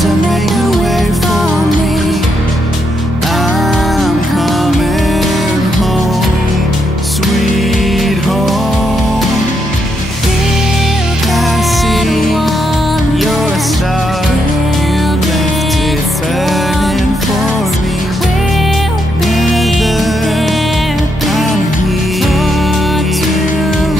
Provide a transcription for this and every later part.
to make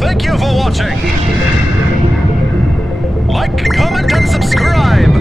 Thank you for watching. Like, comment, and subscribe.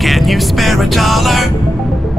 Can you spare a dollar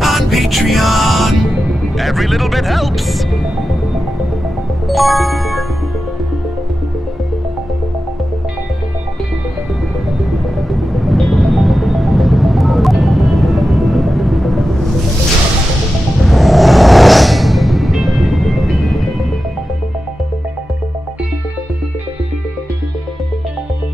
on Patreon? Every little bit helps.